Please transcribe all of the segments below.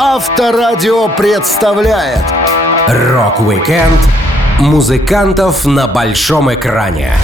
Авторадио представляет Rock-Weekend музыкантов на большом экране.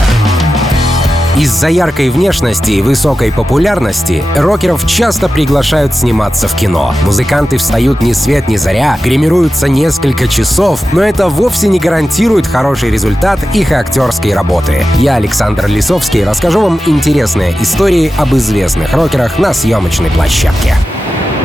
Из-за яркой внешности и высокой популярности рокеров часто приглашают сниматься в кино. Музыканты встают ни свет ни заря, гримируются несколько часов, но это вовсе не гарантирует хороший результат их актерской работы. Я, Александр Лисовский, расскажу вам интересные истории об известных рокерах на съемочной площадке.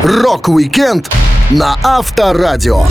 Rock-Weekend на Авторадио.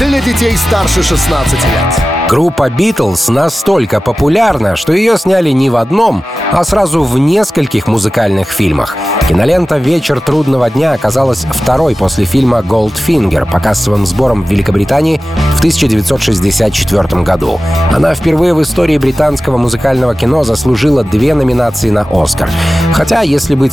Для детей старше 16 лет. Группа Битлз настолько популярна, что ее сняли не в одном, а сразу в нескольких музыкальных фильмах. Кинолента «Вечер трудного дня» оказалась второй после фильма «Goldfinger» по кассовым сборам в Великобритании в 1964 году. Она впервые в истории британского музыкального кино заслужила две номинации на «Оскар». Хотя, если быть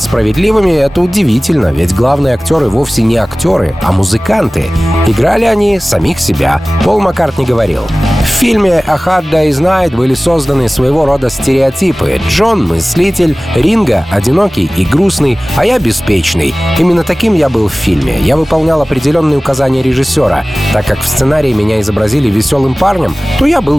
справедливыми, это удивительно, ведь главные актеры вовсе не актеры, а музыканты. Играли они самих себя. Пол Маккартни говорил, в фильме «A Hard Day's Night» были созданы своего рода стереотипы. Джон — мыслитель, Ринга — одинокий и грустный, а я — беспечный. Именно таким я был в фильме. Я выполнял определенные указания режиссера. Так как в сценарии меня изобразили веселым парнем, то я был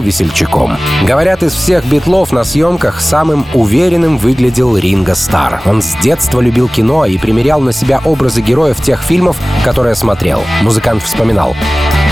весельчаком. Говорят, из всех битлов на съемках самым уверенным выглядел Ринга Стар. Он с детства любил кино и примерял на себя образы героев тех фильмов, которые смотрел. Музыкант вспоминал.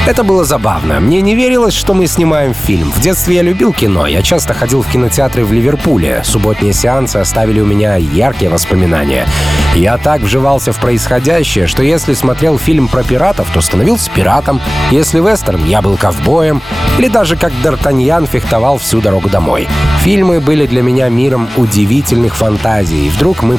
Это было забавно. Мне не верилось, что мы снимаем фильм. В детстве я любил кино. Я часто ходил в кинотеатры в Ливерпуле. Субботние сеансы оставили у меня яркие воспоминания. Я так вживался в происходящее, что если смотрел фильм про пиратов, то становился пиратом. Если вестерн, я был ковбоем. Или даже как Д'Артаньян фехтовал всю дорогу домой. Фильмы были для меня миром удивительных фантазий. И вдруг мы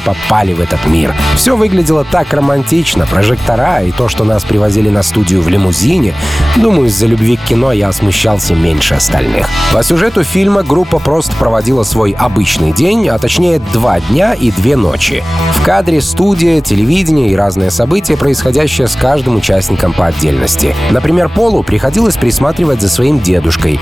попали в этот мир. Все выглядело так романтично. Прожектора и то, что нас привозили на студию в лимузине — Думаю, из-за любви к кино я смущался меньше остальных. По сюжету фильма группа просто проводила свой обычный день, а точнее два дня и две ночи. В кадре студия, телевидение и разные события, происходящие с каждым участником по отдельности. Например, Полу приходилось присматривать за своим дедушкой.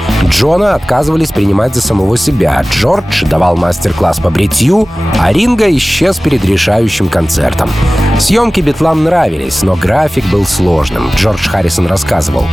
Джона отказывались принимать за самого себя. Джордж давал мастер-класс по бритью, а Ринга исчез перед решающим концертом. Съемки Битлам нравились, но график был сложным. Джордж Харрисон рассказывал.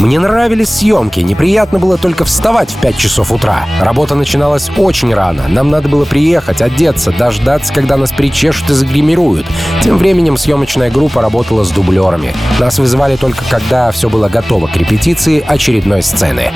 Мне нравились съемки, неприятно было только вставать в 5 часов утра. Работа начиналась очень рано, нам надо было приехать, одеться, дождаться, когда нас причешут и загримируют. Тем временем съемочная группа работала с дублерами. Нас вызывали только когда все было готово к репетиции очередной сцены.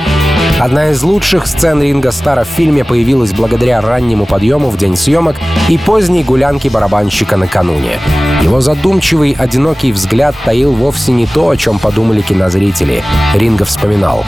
Одна из лучших сцен Ринга Стара в фильме появилась благодаря раннему подъему в день съемок и поздней гулянке барабанщика накануне. Его задумчивый, одинокий взгляд таил вовсе не то, о чем подумали кинозрители. Ринга вспоминал.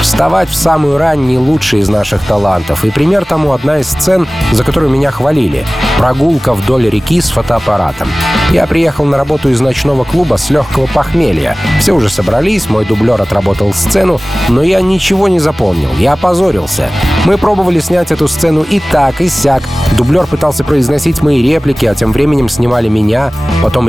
«Вставать в самую рань не лучший из наших талантов, и пример тому одна из сцен, за которую меня хвалили. Прогулка вдоль реки с фотоаппаратом. Я приехал на работу из ночного клуба с легкого похмелья. Все уже собрались, мой дублер отработал сцену, но я ничего не запомнил запомнил. Я опозорился. Мы пробовали снять эту сцену и так, и сяк. Дублер пытался произносить мои реплики, а тем временем снимали меня. Потом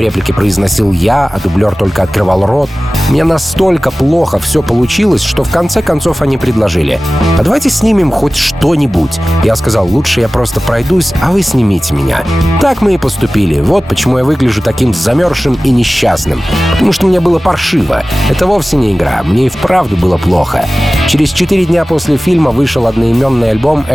реплики произносил я, а дублер только открывал рот. Мне настолько плохо все получилось, что в конце концов они предложили. А давайте снимем хоть что-нибудь. Я сказал, лучше я просто пройдусь, а вы снимите меня. Так мы и поступили. Вот почему я выгляжу таким замерзшим и несчастным. Потому что мне было паршиво. Это вовсе не игра. Мне и вправду было плохо. Через четыре дня после фильма вышел одноименный альбом «A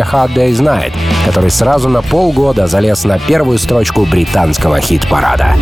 Hard Day's Night», который сразу на полгода залез на первую строчку британского хит-парада.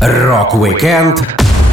Rock-Weekend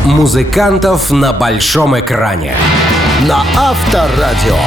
музыкантов на большом экране на Авторадио.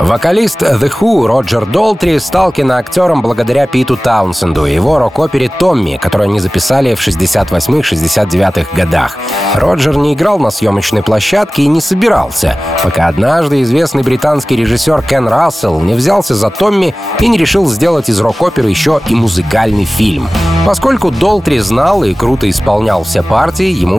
Вокалист The Who Роджер Долтри стал киноактером благодаря Питу Таунсенду и его рок-опере «Томми», которую они записали в 68-69 годах. Роджер не играл на съемочной площадке и не собирался, пока однажды известный британский режиссер Кен Рассел не взялся за Томми и не решил сделать из рок-оперы еще и музыкальный фильм. Поскольку Долтри знал и круто исполнял все партии, ему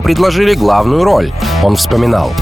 предложили главную роль. Он вспоминал.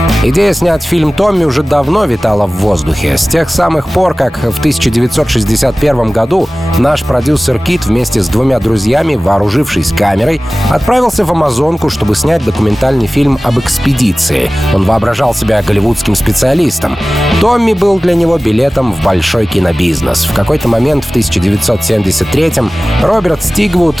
Идея снять фильм «Томми» уже давно витала в воздухе. С тех самых пор, как в 1961 году наш продюсер Кит вместе с двумя друзьями, вооружившись камерой, отправился в Амазонку, чтобы снять документальный фильм об экспедиции. Он воображал себя голливудским специалистом. Томми был для него билетом в большой кинобизнес. В какой-то момент в 1973-м Роберт Стигвуд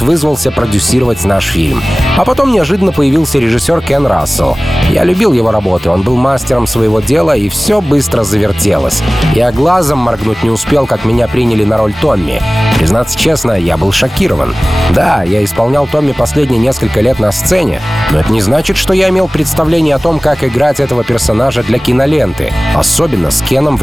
вызвался продюсировать наш фильм. А потом неожиданно появился режиссер Кен Рассел. Я любил его работы, он был мастером своего дела, и все быстро завертелось. Я глазом моргнуть не успел, как меня приняли на роль Томми. Признаться честно, я был шокирован. Да, я исполнял Томми последние несколько лет на сцене, но это не значит, что я имел представление о том, как играть этого персонажа для киноленты, особенно с Кеном в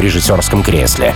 режиссерском кресле.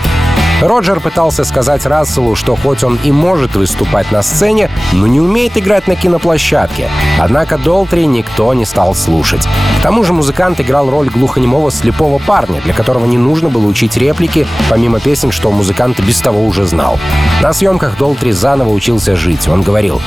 Роджер пытался сказать Расселу, что хоть он и может выступать на сцене, но не умеет играть на киноплощадке. Однако Долтри никто не стал слушать. К тому же музыкант играл роль глухонемого слепого парня, для которого не нужно было учить реплики, помимо песен, что музыкант без того уже знал. На съемках Долтри заново учился жить. Он говорил,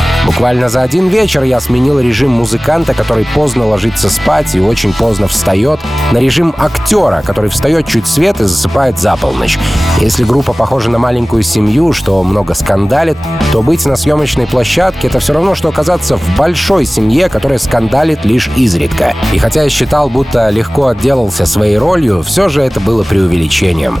«Буквально за один вечер я сменил режим музыканта, который поздно ложится спать и очень поздно встает, на режим актера, который встает чуть свет и засыпает за полночь. Если группа похожа на маленькую семью, что много скандалит, то быть на съемочной площадке — это все равно, что оказаться в большой семье, которая скандалит лишь изредка. И хотя я считал, будто легко отделался своей ролью, все же это было преувеличением.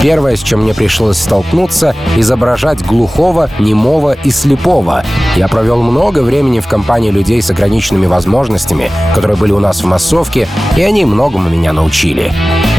Первое, с чем мне пришлось столкнуться — изображать глухого, немого и слепого. Я провел много времени в компании людей с ограниченными возможностями, которые были у нас в массовке, и они многому меня научили.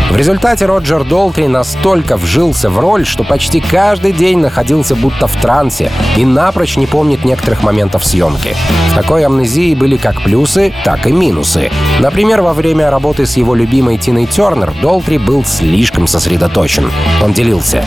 В результате Роджер Долтри настолько вжился в роль, что почти каждый день находился будто в трансе и напрочь не помнит некоторых моментов съемки. В такой амнезии были как плюсы, так и минусы. Например, во время работы с его любимой Тиной Тернер Долтри был слишком сосредоточен. Он делился.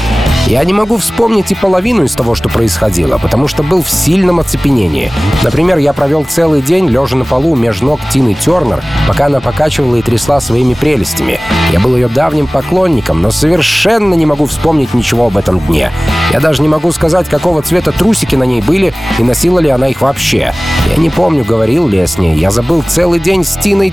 «Я не могу вспомнить и половину из того, что происходило, потому что был в сильном оцепенении. Например, я провел целый день лежа на полу между ног Тины Тернер, пока она покачивала и трясла своими прелестями. Я был ее давним поклонником, но совершенно не могу вспомнить ничего об этом дне. Я даже не могу сказать, какого цвета трусики на ней были и носила ли она их вообще. Я не помню, говорил ли я с ней. Я забыл целый день с Тиной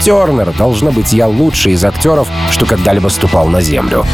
Тернер. Должно быть, я лучший из актеров, что когда-либо ступал на землю.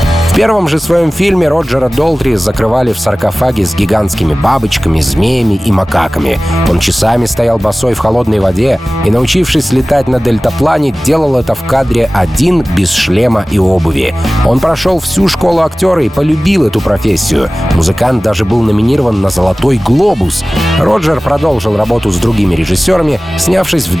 В первом же своем фильме Роджера Долтри закрывали в саркофаге с гигантскими бабочками, змеями и макаками. Он часами стоял босой в холодной воде и, научившись летать на дельтаплане, делал это в кадре один, без шлема и обуви. Он прошел всю школу актера и полюбил эту профессию. Музыкант даже был номинирован на «Золотой глобус». Роджер продолжил работу с другими режиссерами, снявшись в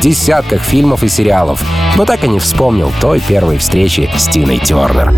десятках фильмов и сериалов, но так и не вспомнил той первой встречи с Тиной Тернер.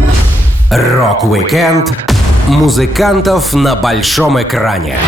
Rock-Weekend музыкантов на большом экране.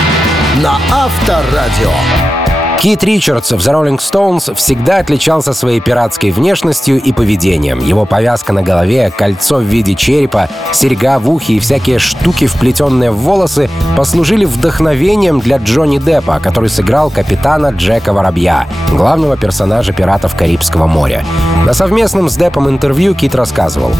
На Авторадио. Кит Ричардс в The Rolling Stones всегда отличался своей пиратской внешностью и поведением. Его повязка на голове, кольцо в виде черепа, серьга в ухе и всякие штуки, вплетенные в волосы, послужили вдохновением для Джонни Деппа, который сыграл капитана Джека Воробья, главного персонажа «Пиратов Карибского моря». На совместном с Деппом интервью Кит рассказывал.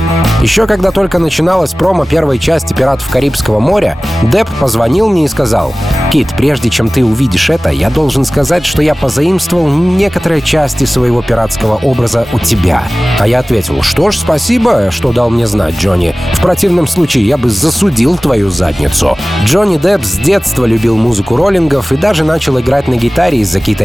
Еще когда только начиналась промо первой части «Пиратов Карибского моря», Депп позвонил мне и сказал, «Кит, прежде чем ты увидишь это, я должен сказать, что я позаимствовал некоторые части своего пиратского образа у тебя. А я ответил, что ж, спасибо, что дал мне знать, Джонни. В противном случае я бы засудил твою задницу. Джонни Депп с детства любил музыку роллингов и даже начал играть на гитаре из-за Кита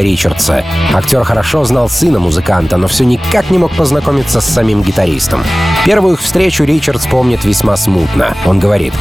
Ричардса. Актер хорошо знал сына музыканта, но все никак не мог познакомиться с самим гитаристом. Первую их встречу Ричардс помнит весьма смутно. Он говорит,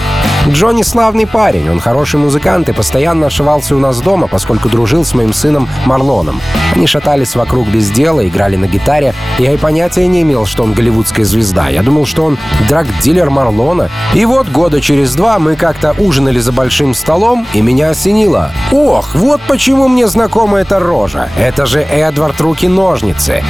«Джонни славный парень, он хороший музыкант и постоянно ошивался у нас дома, поскольку дружил с моим сыном Марлоном. Они шатались вокруг без дела, играли на гитаре. Я и понятия не имел, что он голливудская звезда. Я думал, что он драг-дилер Марлона. И вот года через два мы как-то ужинали за большим столом, и меня осенило. Ох, вот почему мне знакома эта рожа. Это же Эдвард Руки-ножницы.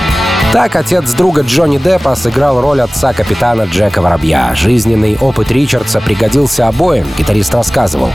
Так отец друга Джонни Деппа сыграл роль отца капитана Джека Воробья. Жизненный опыт Ричардса пригодился обоим, гитарист рассказывал.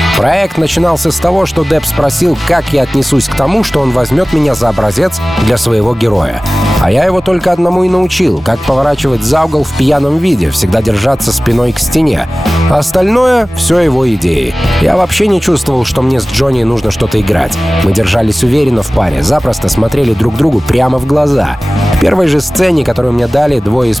Проект начинался с того, что Депп спросил, как я отнесусь к тому, что он возьмет меня за образец для своего героя. А я его только одному и научил, как поворачивать за угол в пьяном виде, всегда держаться спиной к стене. А остальное — все его идеи. Я вообще не чувствовал, что мне с Джонни нужно что-то играть. Мы держались уверенно в паре, запросто смотрели друг другу прямо в глаза. В первой же сцене, которую мне дали, двое из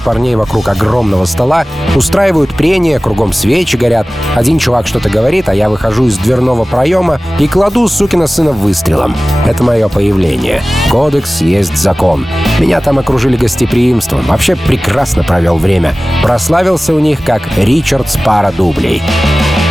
парней вокруг огромного стола устраивают прения, кругом свечи горят. Один чувак что-то говорит, а я выхожу из дверного проема и кладу сукина сына выстрелом. Это мое появление. Кодекс есть закон. Меня там окружили гостеприимством. Вообще прекрасно провел время. Прославился у них как Ричард с пара дублей.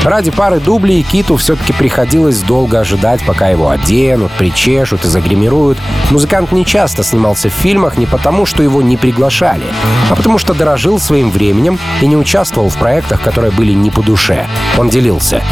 Ради пары дублей Киту все-таки приходилось долго ожидать, пока его оденут, причешут и загримируют. Музыкант не часто снимался в фильмах не потому, что его не приглашали, а потому что дорожил своим временем и не участвовал в проектах, которые были не по душе. Он делился.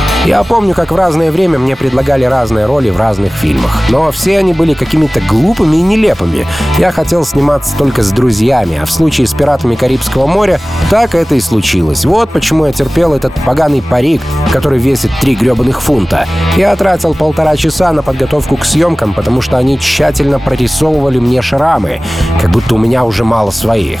Я помню, как в разное время мне предлагали разные роли в разных фильмах. Но все они были какими-то глупыми и нелепыми. Я хотел сниматься только с друзьями, а в случае с «Пиратами Карибского моря» так это и случилось. Вот почему я терпел этот поганый парик, который весит три гребаных фунта. Я тратил полтора часа на подготовку к съемкам, потому что они тщательно прорисовывали мне шрамы, как будто у меня уже мало своих.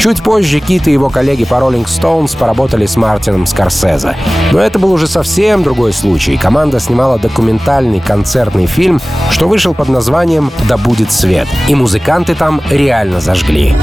Чуть позже Кит и его коллеги по Rolling Stones поработали с Мартином Скорсезе. Но это был уже совсем другой случай. Команда снимала документальный концертный фильм, что вышел под названием «Да будет свет». И музыканты там реально зажгли.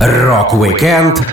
Rock-Weekend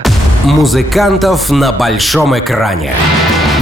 музыкантов на большом экране.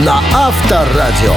На Авторадио.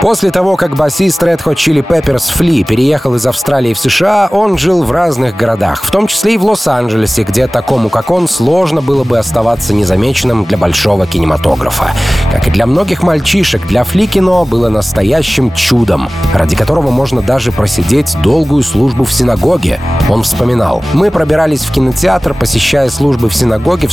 После того, как басист Red Hot Chili Peppers Фли переехал из Австралии в США, он жил в разных городах, в том числе и в Лос-Анджелесе, где такому, как он, сложно было бы оставаться незамеченным для большого кинематографа. Как и для многих мальчишек, для Фли кино было настоящим чудом, ради которого можно даже просидеть долгую службу в синагоге. Он вспоминал. «Мы пробирались в кинотеатр, посещая службы в синагоге в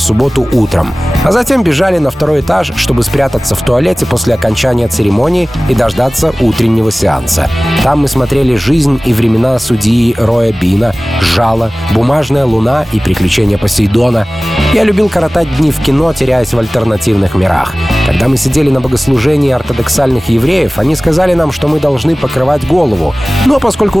субботу утром, а затем бежали на второй этаж, чтобы спрятаться в туалете после окончания церемонии и дождаться утреннего сеанса. Там мы смотрели «Жизнь и времена судьи Роя Бина», «Жало», «Бумажная луна» и «Приключения Посейдона». Я любил коротать дни в кино, теряясь в альтернативных мирах. Когда мы сидели на богослужении ортодоксальных евреев, они сказали нам, что мы должны покрывать голову. Но поскольку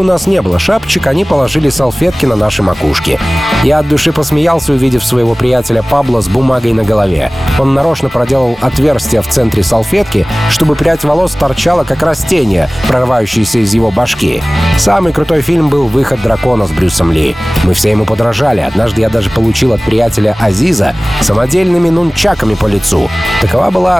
у нас не было шапочек, они положили салфетки на наши макушки. Я от души посмеялся, увидев своего приятеля Пабло с бумагой на голове. Он нарочно проделал отверстие в центре салфетки, чтобы прядь волос торчала, как растение, прорывающееся из его башки. Самый крутой фильм был «Выход дракона» с Брюсом Ли. Мы все ему подражали. Однажды я даже получил от приятеля Азиза самодельными нунчаками по лицу. Такова была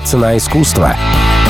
цена искусства.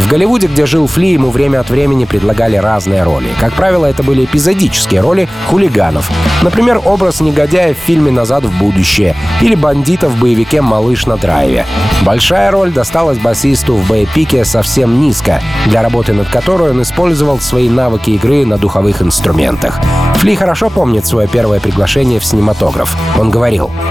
В Голливуде, где жил Фли, ему время от времени предлагали разные роли. Как правило, это были эпизодические роли хулиганов. Например, образ негодяя в фильме «Назад в будущее» или бандита в боевике «Малыш на драйве». Большая роль досталась басисту в боепике совсем низко, для работы над которой он использовал свои навыки игры на духовых инструментах. Фли хорошо помнит свое первое приглашение в синематограф. Он говорил,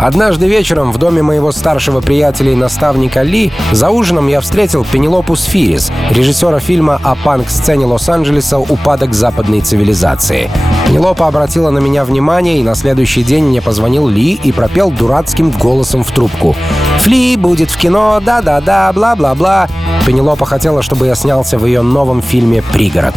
«Однажды вечером в доме моего старшего приятеля и наставника Ли за ужином я встретил Пенелопу Сфири, Дэвис, режиссера фильма о панк-сцене Лос-Анджелеса «Упадок западной цивилизации». Нелопа обратила на меня внимание, и на следующий день мне позвонил Ли и пропел дурацким голосом в трубку. «Фли будет в кино, да-да-да, бла-бла-бла». Пенелопа хотела, чтобы я снялся в ее новом фильме «Пригород».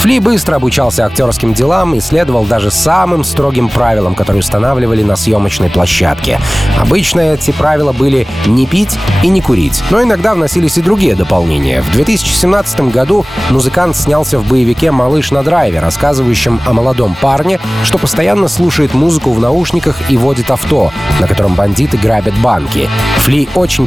Фли быстро обучался актерским делам и следовал даже самым строгим правилам, которые устанавливали на съемочной площадке. Обычно эти правила были не пить и не курить, но иногда вносились и другие дополнения. В 2017 году музыкант снялся в боевике «Малыш на драйве», рассказывающем о молодом парне, что постоянно слушает музыку в наушниках и водит авто, на котором бандиты грабят банки. Фли очень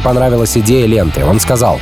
понравилась идея ленты. Он сказал,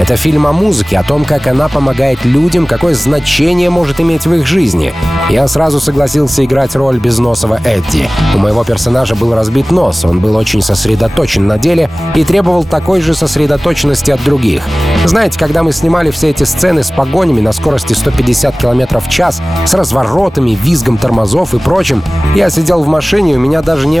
«Это фильм о музыке, о том, как она помогает людям, какое значение может иметь в их жизни. Я сразу согласился играть роль безносого Эдди. У моего персонажа был разбит нос, он был очень сосредоточен на деле и требовал такой же сосредоточенности от других. Знаете, когда мы снимали все эти сцены с погонями на скорости 150 км в час, с разворотами, визгом тормозов и прочим, я сидел в машине, у меня даже не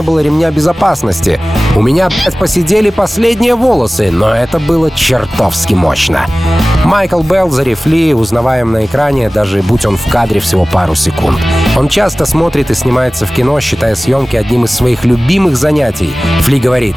было ремня безопасности. У меня, блядь, посидели последние волосы, но это было чертовски мощно. Майкл Белзари, Фли, узнаваем на экране, даже будь он в кадре всего пару секунд. Он часто смотрит и снимается в кино, считая съемки одним из своих любимых занятий. Фли говорит,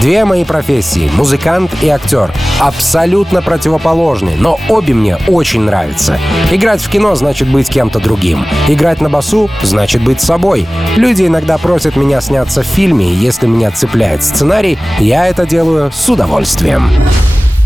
«Две мои профессии — музыкант и актер — абсолютно противоположны, но обе мне очень нравятся. Играть в кино значит быть кем-то другим. Играть на басу значит быть собой. Люди иногда просят меня сняться в фильме, и если меня цепляет сценарий, я это делаю с удовольствием».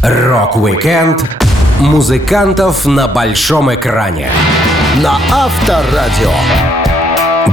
Rock-Weekend музыкантов на большом экране. На Авторадио.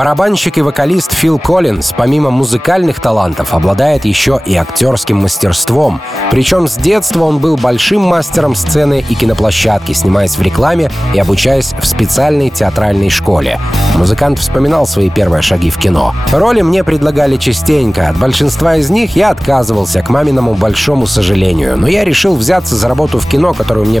Барабанщик и вокалист Фил Коллинз, помимо музыкальных талантов, обладает еще и актерским мастерством. Причем с детства он был большим мастером сцены и киноплощадки, снимаясь в рекламе и обучаясь в специальной театральной школе. Музыкант вспоминал свои первые шаги в кино. Роли мне предлагали частенько. От большинства из них я отказывался, к маминому большому сожалению. Но я решил взяться за работу в кино, которую мне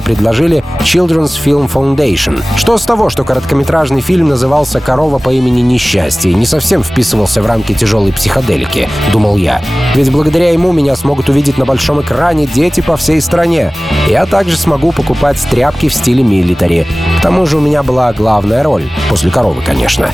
предложили Children's Film Foundation. Что с того, что короткометражный фильм назывался «Корова по имени Несчастье» и не совсем вписывался в рамки тяжелой психоделики, думал я. Ведь благодаря ему меня смогут увидеть на большом экране дети по всей стране. Я также смогу покупать тряпки в стиле милитари. К тому же у меня была главная роль, после коровы, конечно.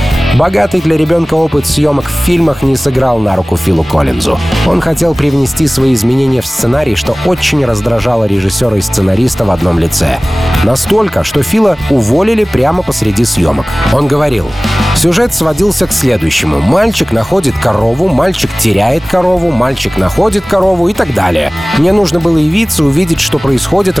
Богатый для ребенка опыт съемок в фильмах не сыграл на руку Филу Коллинзу. Он хотел привнести свои изменения в сценарий, что очень раздражало режиссера и сценариста в одном лице. Настолько, что Фила уволили прямо посреди съемок. Он говорил, сюжет сводился к следующему. Мальчик находит корову, мальчик теряет корову, мальчик находит корову и так далее. Мне нужно было явиться, увидеть, что происходит,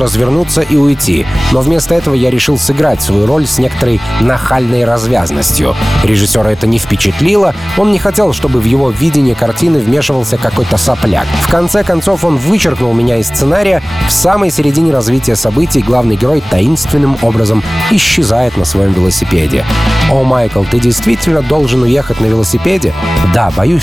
развернуться и уйти. Но вместо этого я решил сыграть свою роль с некоторой нахальной развязностью. Режиссера это не впечатлило, он не хотел, чтобы в его видение картины вмешивался какой-то сопляк. В конце концов, он вычеркнул меня из сценария. В самой середине развития событий главный герой таинственным образом исчезает на своем велосипеде. «О, Майкл, ты действительно должен уехать на велосипеде?» «Да, боюсь,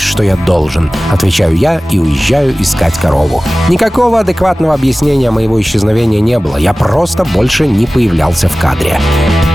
что я должен», — отвечаю я и уезжаю искать корову. Никакого адекватного объяснения моего исчезновения не было. Я просто больше не появлялся в кадре.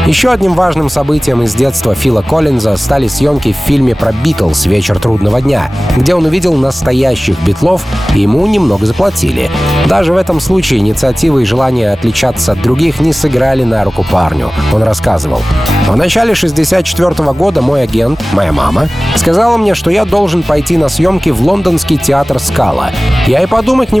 Еще одним важным событием из детства Фила Коллинза стали съемки в фильме про Битлз «Вечер трудного дня», где он увидел настоящих битлов, и ему немного заплатили. Даже в этом случае инициатива и желание отличаться от других не сыграли на руку парню. Он рассказывал. В начале 64 года мой агент, моя мама, сказала мне, что я должен пойти на съемки в лондонский театр «Скала». Я и подумать не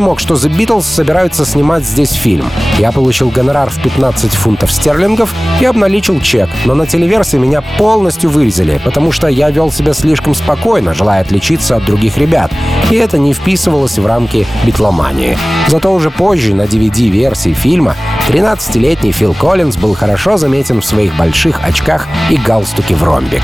мог, что The Beatles собираются снимать здесь фильм. Я получил гонорар в 15 фунтов стерлингов и обналичил чек, но на телеверсии меня полностью вырезали, потому что я вел себя слишком спокойно, желая отличиться от других ребят, и это не вписывалось в рамки битломании. Зато уже позже на DVD-версии фильма 13-летний Фил Коллинз был хорошо заметен в своих больших очках и галстуке в ромбик.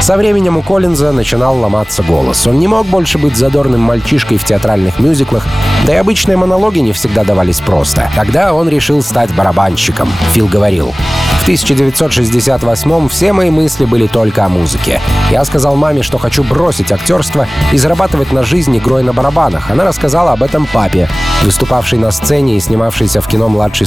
Со временем у Коллинза начинал ломаться голос. Он не мог больше быть задорным мальчишкой в театральных мюзиклах, да и обычные монологи не всегда давались просто. Тогда он решил стать барабанщиком. Фил говорил, в 1968 все мои мысли были только о музыке. Я сказал маме, что хочу бросить актерство и зарабатывать на жизнь игрой на барабанах. Она рассказала об этом папе. Выступавший на сцене и снимавшийся в кино младший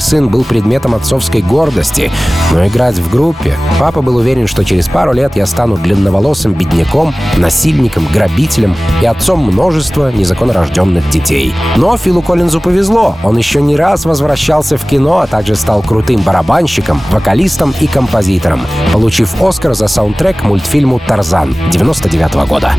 сын был предметом отцовской гордости. Но играть в группе... Папа был уверен, что через пару лет я стану длинноволосым бедняком, насильником, грабителем и отцом множества незаконнорожденных детей. Но Филу Коллинзу повезло. Он еще не раз возвращался в кино, а также стал крутым барабанщиком, вокалистом и композитором, получив Оскар за саундтрек мультфильму «Тарзан» 99 года.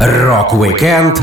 Rock-Weekend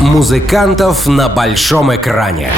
музыкантов на большом экране.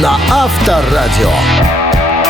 На Авторадио.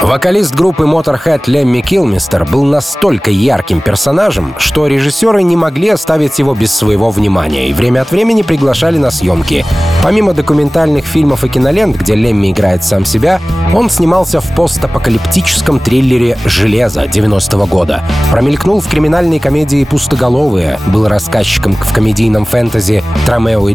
Вокалист группы Motorhead Лемми Килмистер был настолько ярким персонажем, что режиссеры не могли оставить его без своего внимания и время от времени приглашали на съемки. Помимо документальных фильмов и кинолент, где Лемми играет сам себя, он снимался в постапокалиптическом триллере «Железо» 90-го года. Промелькнул в криминальной комедии «Пустоголовые», был рассказчиком в комедийном фэнтези «Тромео и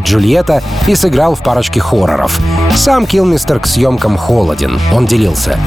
Джульетта» и сыграл в парочке хорроров. Сам Килмистер к съемкам холоден. Он делился.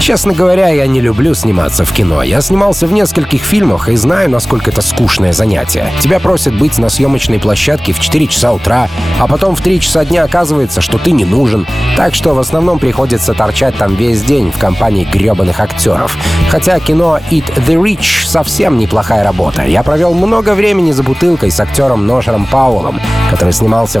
Честно говоря, я не люблю сниматься в кино. Я снимался в нескольких фильмах и знаю, насколько это скучное занятие. Тебя просят быть на съемочной площадке в 4 часа утра, а потом в 3 часа дня оказывается, что ты не нужен. Так что в основном приходится торчать там весь день в компании гребаных актеров. Хотя кино Eat the Rich совсем неплохая работа. Я провел много времени за бутылкой с актером Ношером Пауэллом, который снимался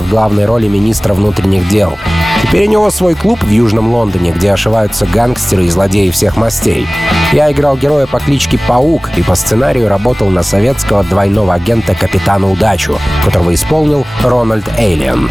в главной роли министра внутренних дел. Теперь у него свой клуб в Южном Лондоне, где ошиваются гангстеры и злодеи всех мастей. Я играл героя по кличке Паук и по сценарию работал на советского двойного агента Капитана Удачу, которого исполнил Рональд Эйлиан.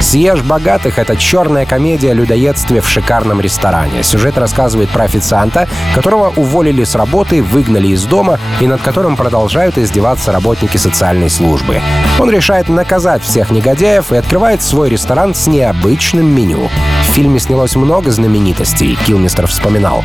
«Съешь богатых» — это черная комедия о людоедстве в шикарном ресторане. Сюжет рассказывает про официанта, которого уволили с работы, выгнали из дома и над которым продолжают издеваться работники социальной службы. Он решает наказать всех негодяев и открывает свой ресторан с необычным меню. В фильме снялось много знаменитостей, Килмистер вспоминал.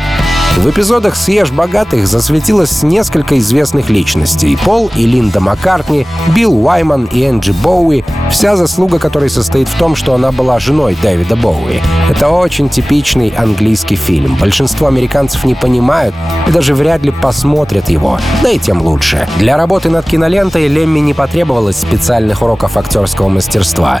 В эпизодах «Съешь богатых» засветилось несколько известных личностей. Пол и Линда Маккартни, Билл Уайман и Энджи Боуи, вся заслуга которой состоит в том, что она была женой Дэвида Боуи. Это очень типичный английский фильм. Большинство американцев не понимают и даже вряд ли посмотрят его. Да и тем лучше. Для работы над кинолентой Лемми не потребовалось специальных уроков актерского мастерства,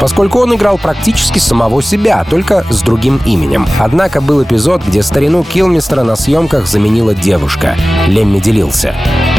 поскольку он играл практически самого себя, только с другим именем. Однако был эпизод, где старину Килмистера на съемках заменила девушка. Лемми делился.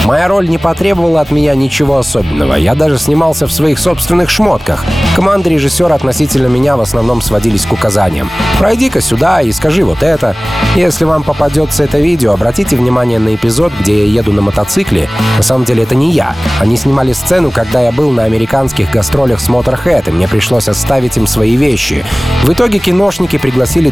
Моя роль не потребовала от меня ничего особенного. Я даже снимался в своих собственных шмотках. Команда режиссера относительно меня в основном сводились к указаниям. «Пройди-ка сюда и скажи вот это». Если вам попадется это видео, обратите внимание на эпизод, где я еду на мотоцикле. На самом деле это не я. Они снимали сцену, когда я был на американских гастролях с Motorhead, и мне пришлось оставить им свои вещи. В итоге киношники пригласили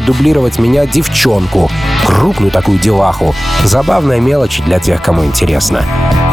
дублировать меня девчонку. Крупную такую деваху. Забавная мелочь для тех, кому интересно.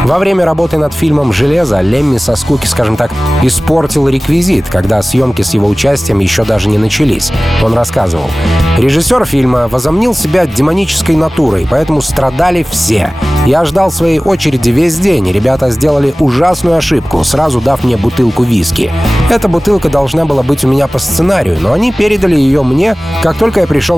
Во время работы над фильмом «Железо» Лемми со скуки, скажем так, испортил реквизит, когда съемки с его участием еще даже не начались. Он рассказывал. Режиссер фильма возомнил себя демонической натурой, поэтому страдали все. Я ждал своей очереди весь день, и ребята сделали ужасную ошибку, сразу дав мне бутылку виски. Эта бутылка должна была быть у меня по сценарию, но они передали ее мне, как только я пришел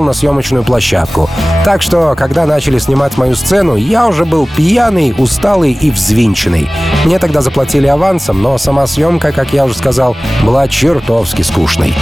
на съемочную площадку. Так что, когда начали снимать мою сцену, я уже был пьяный, усталый и взвинченный. Мне тогда заплатили авансом, но сама съемка, как я уже сказал, была чертовски скучной.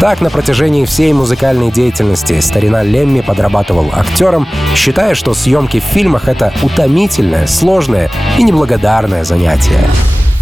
Так, на протяжении всей музыкальной деятельности старина Лемми подрабатывал актером, считая, что съемки в фильмах — это утомительное, сложное и неблагодарное занятие.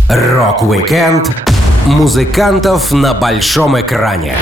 Rock-Weekend музыкантов на большом экране.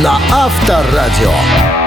На Авторадио.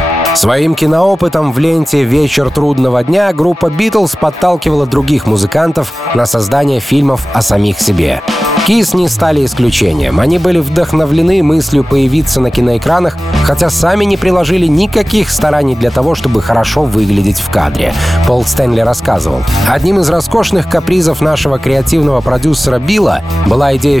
Своим киноопытом в ленте «Вечер трудного дня» группа «Битлз» подталкивала других музыкантов на создание фильмов о самих себе. Кис не стали исключением. Они были вдохновлены мыслью появиться на киноэкранах, хотя сами не приложили никаких стараний для того, чтобы хорошо выглядеть в кадре. Пол Стэнли рассказывал. Одним из роскошных капризов нашего креативного продюсера Билла была идея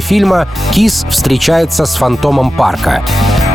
фильма «Кис встречается с фантомом парка».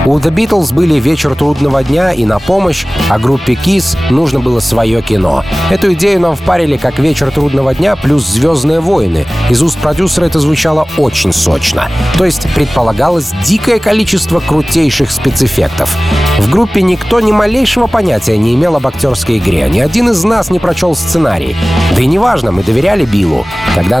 У The Beatles были «Вечер трудного дня» и «На помощь», а группе Kiss нужно было свое кино. Эту идею нам впарили как «Вечер трудного дня» плюс «Звездные войны». Из уст продюсера это звучало очень сочно. То есть предполагалось дикое количество крутейших спецэффектов. В группе никто ни малейшего понятия не имел об актерской игре. Ни один из нас не прочел сценарий. Да и неважно, мы доверяли Биллу. Когда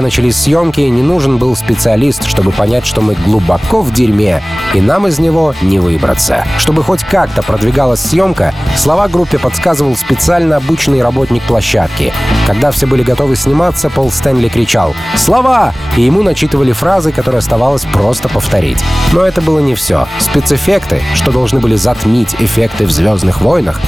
начались съемки, не нужен был специалист, чтобы понять, что мы глубоко в дерьме, и нам из него не вы выбраться. Чтобы хоть как-то продвигалась съемка, слова группе подсказывал специально обученный работник площадки. Когда все были готовы сниматься, Пол Стэнли кричал «Слова!» и ему начитывали фразы, которые оставалось просто повторить. Но это было не все. Спецэффекты, что должны были затмить эффекты в «Звездных войнах»,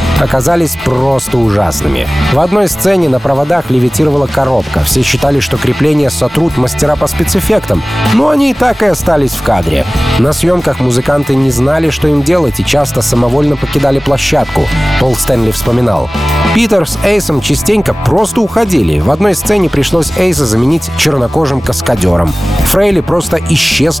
оказались просто ужасными. В одной сцене на проводах левитировала коробка. Все считали, что крепления сотрут мастера по спецэффектам, но они и так и остались в кадре. На съемках музыканты не знали, что им делать, и часто самовольно покидали площадку. Пол Стэнли вспоминал. Питер с Эйсом частенько просто уходили. В одной сцене пришлось Эйса заменить чернокожим каскадером. Фрейли просто исчез,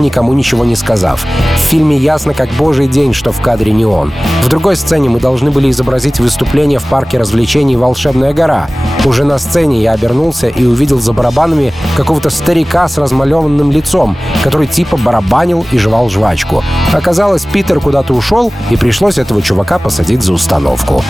никому ничего не сказав. В фильме ясно как божий день, что в кадре не он. В другой сцене мы должны были изобразить выступление в парке развлечений «Волшебная гора». Уже на сцене я обернулся и увидел за барабанами какого-то старика с размалеванным лицом, который типа барабанил и жевал жвачку. Оказалось, Питер куда-то ушел, и пришлось этого чувака посадить за установку.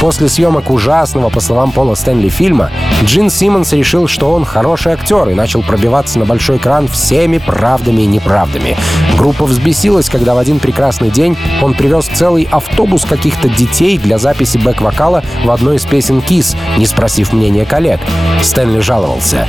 После съемок ужасного, по словам Пола Стэнли, фильма, Джин Симмонс решил, что он хороший актер и начал пробиваться на большой экран всеми правдами и неправдами. Группа взбесилась, когда в один прекрасный день он привез целый автобус каких-то детей для записи бэк-вокала в одной из песен Kiss, не спросив мнение коллег. Стэнли жаловался.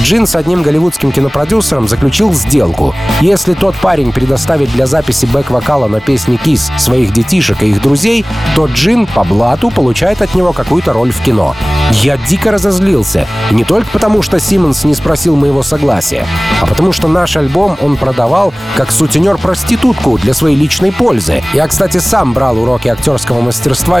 Джин с одним голливудским кинопродюсером заключил сделку. Если тот парень предоставит для записи бэк-вокала на песне Кис своих детишек и их друзей, то Джин по блату получает от него какую-то роль в кино. Я дико разозлился. И не только потому, что Симмонс не спросил моего согласия, а потому что наш альбом он продавал как сутенер-проститутку для своей личной пользы. Я, кстати, сам брал уроки актерского мастерства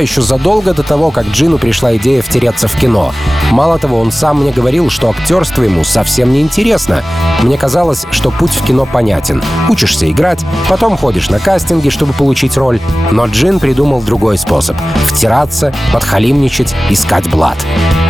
еще задолго до того, как Джину пришла идея втереться в кино. Мало того, он сам мне говорил, что актерство ему совсем не интересно. Мне казалось, что путь в кино понятен. Учишься играть, потом ходишь на кастинги, чтобы получить роль. Но Джин придумал другой способ — втираться, подхалимничать, искать блат.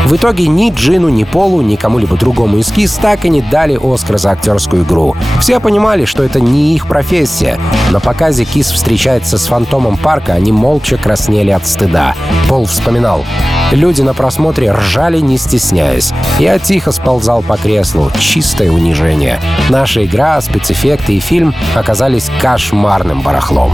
В итоге ни Джину, ни Полу, ни кому-либо другому из Kiss так и не дали Оскар за актерскую игру. Все понимали, что это не их профессия. На показе Kiss встречается с фантомом парка, они молча краснели от стыда. Пол вспоминал. Люди на просмотре ржали, не стесняясь. Я тихо сползал по креслу. Чистое унижение. Наша игра, спецэффекты и фильм оказались кошмарным барахлом.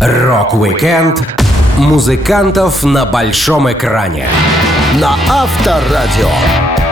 Rock-Weekend музыкантов на большом экране. На Авторадио.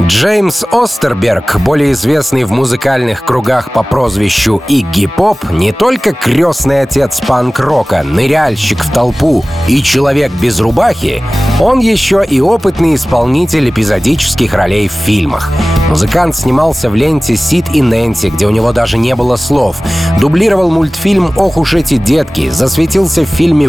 Джеймс Остерберг, более известный в музыкальных кругах по прозвищу Игги Поп, не только крестный отец панк-рока, ныряльщик в толпу и человек без рубахи, он еще и опытный исполнитель эпизодических ролей в фильмах. Музыкант снимался в ленте «Сид и Нэнси», где у него даже не было слов. Дублировал мультфильм «Ох уж эти детки», засветился в фильме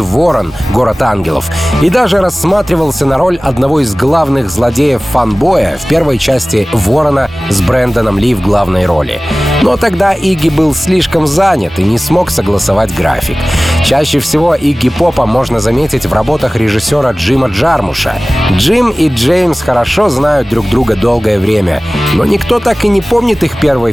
«Ворон. Город ангелов» и даже рассматривался на роль одного из главных злодеев фанбоя в первой части «Ворона» с Брэндоном Ли в главной роли. Но тогда Игги был слишком занят и не смог согласовать график. Чаще всего Игги Попа можно заметить в работах режиссера Джима Джармуша. Джим и Джеймс хорошо знают друг друга долгое время, но никто так и не помнит их первой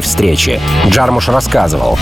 встречи. Джармуш рассказывал.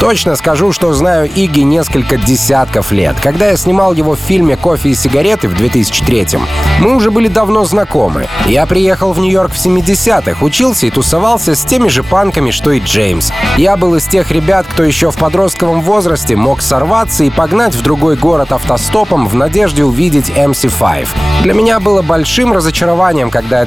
Точно скажу, что знаю Игги несколько десятков лет. Когда я снимал его в фильме «Кофе и сигареты» в 2003-м, мы уже были давно знакомы. Я приехал в Нью-Йорк в 70-х, учился и тусовался с теми же панками, что и Джеймс. Я был из тех ребят, кто еще в подростковом возрасте мог сорваться и погнать в другой город автостопом в надежде увидеть MC5. Для меня было большим разочарованием, когда я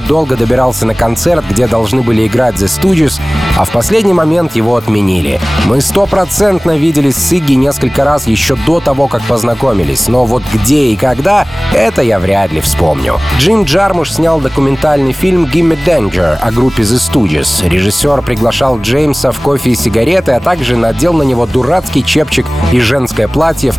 долго добирался на концерт, где должны были играть The Studios, а в последний момент его отменили. Мы стопроцентно виделись с Игги несколько раз еще до того, как познакомились, но вот где и когда, это я вряд ли вспомню. Джим Джармуш снял документальный фильм «Gimme Danger» о группе The Studios. Режиссер приглашал Джеймса в кофе и сигареты, а также надел на него дурацкий чепчик и женское платье в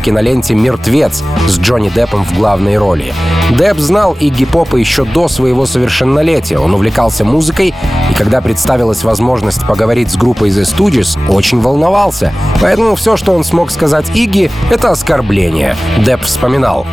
киноленте «Мертвец» с Джонни Деппом в главной роли. Депп знал Игги Попа еще до своего совершеннолетия. Он увлекался музыкой, и когда представилась возможность поговорить с группой The Studios, очень волновался. Поэтому все, что он смог сказать Игги, это оскорбление. Депп вспоминал.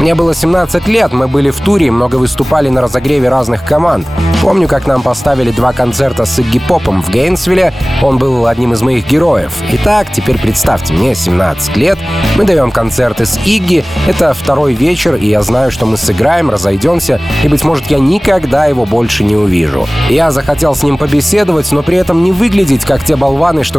Мне было 17 лет, мы были в туре много выступали на разогреве разных команд. Помню, как нам поставили два концерта с Игги Попом в Гейнсвилле, он был одним из моих героев. Итак, теперь представьте, мне 17 лет, мы даем концерты с Игги, это второй вечер, и я знаю, что мы сыграем, разойдемся, и, быть может, я никогда его больше не увижу. Я захотел с ним побеседовать, но при этом не выглядеть, как те болваны, что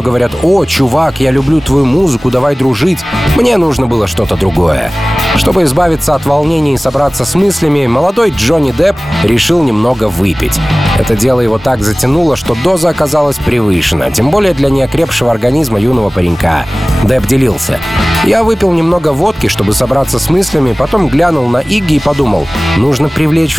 говорят «О, чувак, я люблю твою музыку, давай дружить». Мне нужно было что-то другое. Чтобы избавиться от волнений и собраться с мыслями, молодой Джонни Депп решил немного выпить. Это дело его так затянуло, что доза оказалась превышена, тем более для неокрепшего организма юного паренька. Депп делился. Я выпил немного водки, чтобы собраться с мыслями, потом глянул на Игги и подумал, нужно привлечь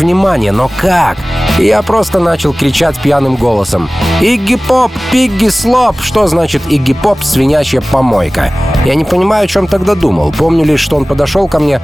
внимание, но как? Я просто начал кричать пьяным голосом. «Игги Поп! Пигги Слоп!» Что значит Игги Поп «свинячья помойка»? Я не понимаю, о чем тогда думал. Помню лишь, что он подошел ко мне,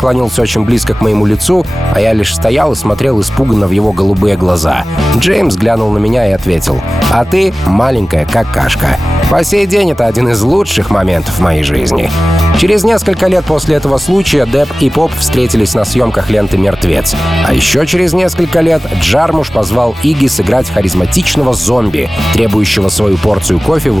наклонился очень близко к моему лицу, а я лишь стоял и смотрел испуганно в его голубые глаза. Джеймс глянул на меня и ответил. «А ты маленькая какашка». По сей день это один из лучших моментов в моей жизни. Через несколько лет после этого случая Депп и Поп встретились на съемках ленты «Мертвец». А еще через несколько лет Джармуш позвал Иги сыграть харизматичного зомби, требующего свою порцию кофе в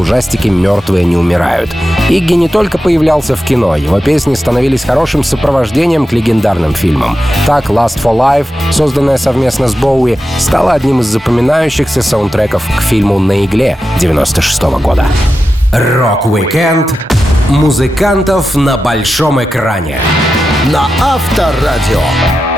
ужастике «Мертвые не умирают». Игги не только появлялся в кино, его песни становились хорошим сопровождением к легендарным фильмам. Так «Last for Life», созданная совместно с Боуи, стала одним из запоминающихся саундтреков к фильму «На игле» 96 года. Rock-Weekend музыкантов на большом экране. На Авторадио.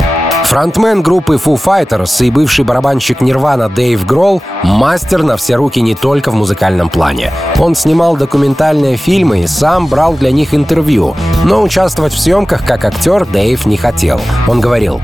Фронтмен группы Foo Fighters и бывший барабанщик Нирвана Дэйв Гролл — мастер на все руки не только в музыкальном плане. Он снимал документальные фильмы и сам брал для них интервью, но участвовать в съемках как актер Дэйв не хотел. Он говорил,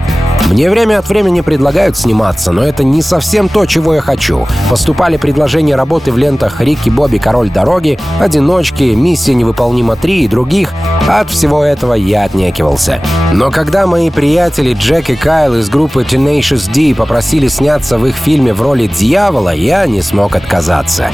мне время от времени предлагают сниматься, но это не совсем то, чего я хочу. Поступали предложения работы в лентах «Рикки Бобби. Король дороги», «Одиночки», «Миссия невыполнима 3» и других. От всего этого я отнекивался. Но когда мои приятели Джек и Кайл из группы Tenacious D попросили сняться в их фильме в роли дьявола, я не смог отказаться.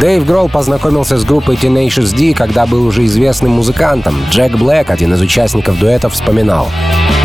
Дэйв Гролл познакомился с группой Tenacious D, когда был уже известным музыкантом. Джек Блэк, один из участников дуэта, вспоминал.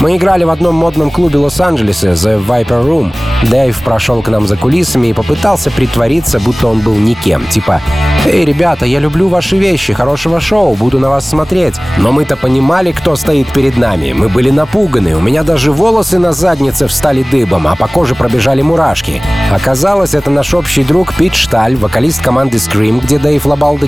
Мы играли в одном модном клубе Лос-Анджелеса, The Viper Room. Дэйв прошел к нам за кулисами и попытался притвориться, будто он был никем. Типа, «Эй, ребята, я люблю ваши вещи, хорошего шоу, буду на вас смотреть». Но мы-то понимали, кто стоит перед нами. Мы были напуганы, у меня даже волосы на заднице встали дыбом, а по коже пробежали мурашки. Оказалось, это наш общий друг Пит Шталь, вокалист команды Scream, где Дэйв лобал до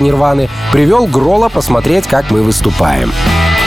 Нирваны, привел Грола посмотреть, как мы выступаем.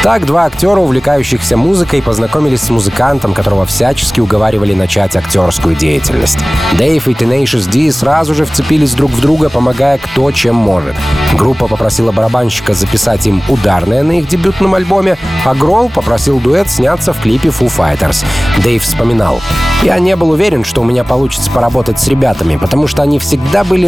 Так два актера, увлекающихся музыкой, познакомились с музыкантом, которого всячески уговаривали начать актерскую деятельность. Дэйв и Tenacious D сразу же вцепились друг в друга, помогая кто чем может. Группа попросила барабанщика записать им ударное на их дебютном альбоме, а Гролл попросил дуэт сняться в клипе Foo Fighters. Дэйв вспоминал. «Я не был уверен, что у меня получится поработать с ребятами, потому что они всегда были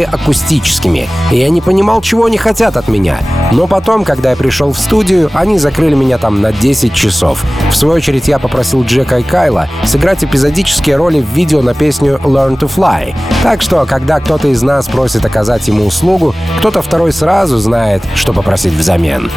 акустическими, и я не понимал, чего они хотят от меня. Но потом, когда я пришел в студию, они закрыли меня там на 10 часов. В свою очередь я попросил Джека и Кайла сыграть эпизодические роли в видео на песню «Learn to Fly». Так что, когда кто-то из нас просит оказать ему услугу, кто-то второй сразу знает, что попросить взамен.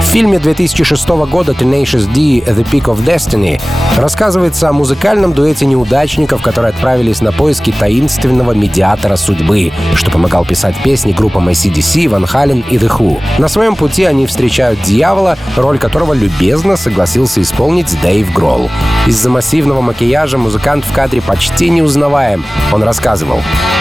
В фильме 2006 года Tenacious D «The Peak of Destiny» рассказывается о музыкальном дуэте неудачников, которые отправились на поиски таинственного медиатора судьбы, что помогал писать песни группам ACDC, Van Halen и The Who. На своем пути они встречают дьявола, роль которого любезно согласился исполнить Дэйв Гролл. Из-за массивного макияжа музыкант в кадре почти не узнаваем. Он рассказывал.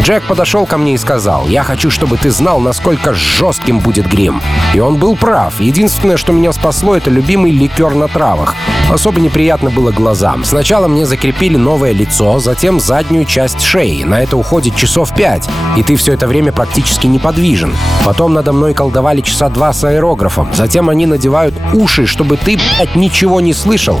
Джек подошел ко мне и сказал, «Я хочу, чтобы ты знал, насколько жестким будет грим». И он был прав. Единственное, что меня спасло, это любимый ликер на травах. Особо неприятно было глазам. Сначала мне закрепили новое лицо, затем заднюю часть шеи. На это уходит часов пять, и ты все это время практически неподвижен. Потом надо мной колдовали часа два с аэрографом. Затем они надевают уши, чтобы ты, блядь, ничего не слышал.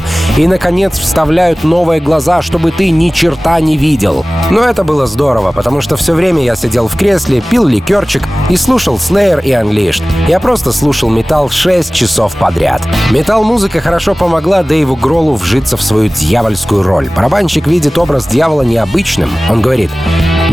И, наконец, вставляют новые глаза, чтобы ты ни черта не видел. Но это было здорово, потому что все время я сидел в кресле, пил ликерчик и слушал Slayer и Unleashed. Я просто слушал металл 6 часов подряд. Металл-музыка хорошо помогла Дэйву Гролу вжиться в свою дьявольскую роль. Барабанщик видит образ дьявола необычным. Он говорит,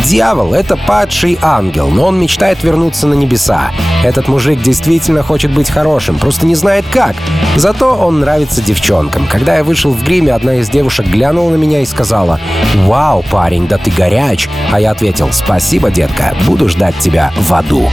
Дьявол — это падший ангел, но он мечтает вернуться на небеса. Этот мужик действительно хочет быть хорошим, просто не знает как. Зато он нравится девчонкам. Когда я вышел в гриме, одна из девушек глянула на меня и сказала «Вау, парень, да ты горяч!» А я ответил «Спасибо, детка, буду ждать тебя в аду».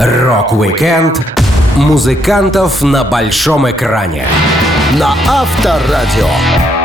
Rock-Weekend музыкантов на большом экране на Авторадио.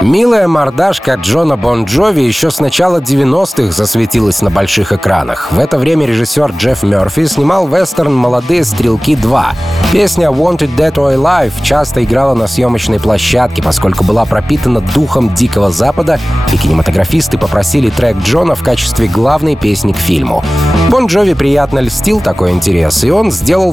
Милая мордашка Джона Бон Джови еще с начала 90-х засветилась на больших экранах. В это время режиссер Джефф Мерфи снимал вестерн «Молодые стрелки 2». Песня «Wanted Dead or Alive» часто играла на съемочной площадке, поскольку была пропитана духом Дикого Запада, и кинематографисты попросили трек Джона в качестве главной песни к фильму. Бон Джови приятно льстил такой интерес, и он сделал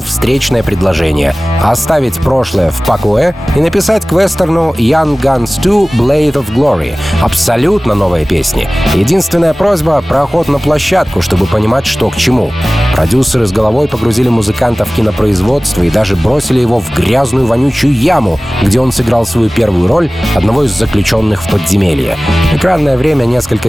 встречное предложение — оставить прошлое в покое и написать к вестерну «Young Guns 2 Blade Blade of Glory. Абсолютно новая песни. Единственная просьба — проход на площадку, чтобы понимать, что к чему. Продюсеры с головой погрузили музыканта в кинопроизводство и даже бросили его в грязную вонючую яму, где он сыграл свою первую роль одного из заключенных в подземелье. Экранное время несколько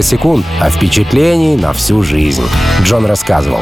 секунд, а впечатлений на всю жизнь. Джон рассказывал.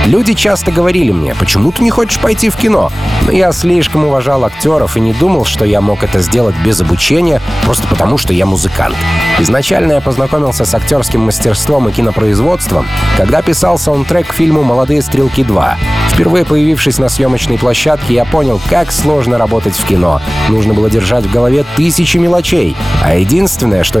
Люди часто говорили мне, почему ты не хочешь пойти в кино? Но я слишком уважал актеров и не думал, что я мог это сделать без обучения, просто потому что я музыкант. Изначально я познакомился с актерским мастерством и кинопроизводством, когда писал саундтрек к фильму «Молодые стрелки 2». Впервые появившись на съемочной площадке, я понял, как сложно работать в кино. Нужно было держать в голове тысячи мелочей, а единственное, что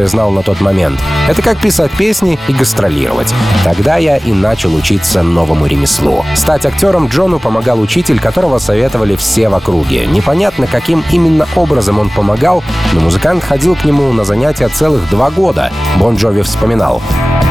я знал на тот момент, это как писать песни и гастролировать. Тогда я и начал учиться новому ремеслу. Стать актером Джону помогал учитель, которого советовали все в округе. Непонятно, каким именно образом он помогал, но музыкант ходил к нему на занятия целых два года, Бон Джови вспоминал.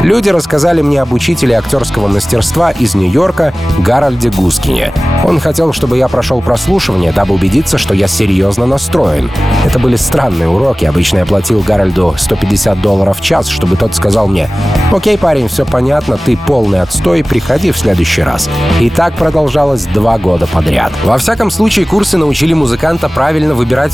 Люди рассказали мне об учителе актерского мастерства из Нью-Йорка Гарольде Гускине. Он хотел, чтобы я прошел прослушивание, дабы убедиться, что я серьезно настроен. Это были странные уроки. Обычно я платил Гарольду 150 долларов в час, чтобы тот сказал мне, «Окей, парень, все понятно, ты полный отстой, приходи в следующий раз». И так продолжалось два года подряд. Во всяком случае, курсы научили музыканта правильно выбирать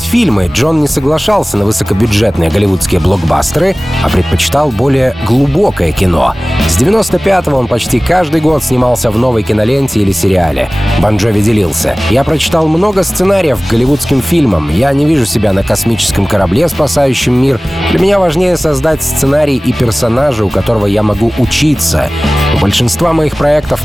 фильмы. Джон не соглашался на высокобюджетные голливудские блокбастеры, а предпочитал более глубокое кино. С 95-го он почти каждый год снимался в новой киноленте или сериале. Банджови делился. «Я прочитал много сценариев к голливудским фильмам. Я не вижу себя на космическом корабле, спасающем мир. Для меня важнее создать сценарий и персонажа, у которого я могу учиться. У большинства моих проектов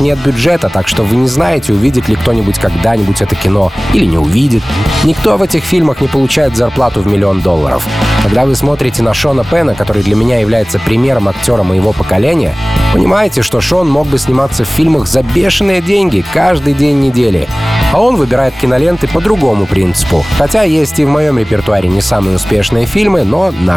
нет бюджета, так что вы не знаете, увидит ли кто-нибудь когда-нибудь это кино или не увидит. Никто в этих фильмах не получает зарплату в миллион долларов. Когда вы смотрите на Шона Пена, который для меня является примером актера моего поколения, понимаете, что Шон мог бы сниматься в фильмах за бешеные деньги каждый день недели. А он выбирает киноленты по другому принципу. Хотя есть и в моем репертуаре не самые успешные фильмы, но на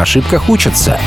ошибках учатся.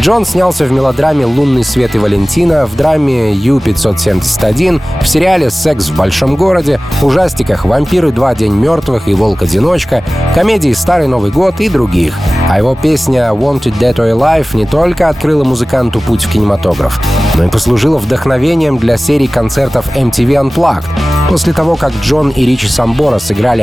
Джон снялся в мелодраме «Лунный свет и Валентина», в драме «Ю-571», в сериале «Секс в большом городе», ужастиках «Вампиры. Два. День мертвых» и «Волк-одиночка», комедии «Старый Новый год» и других. А его песня «Wanted Dead or Alive» не только открыла музыканту путь в кинематограф, но и послужила вдохновением для серии концертов MTV Unplugged, После того, как Джон и Ричи Самбора сыграли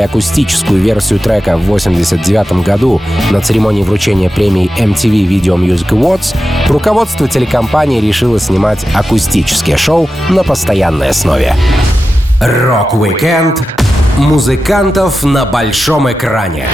акустическую версию трека в 1989 году на церемонии вручения премии MTV Video Music Awards, руководство телекомпании решило снимать акустическое шоу на постоянной основе. Rock-Weekend музыкантов на большом экране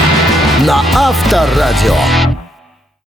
на Авторадио.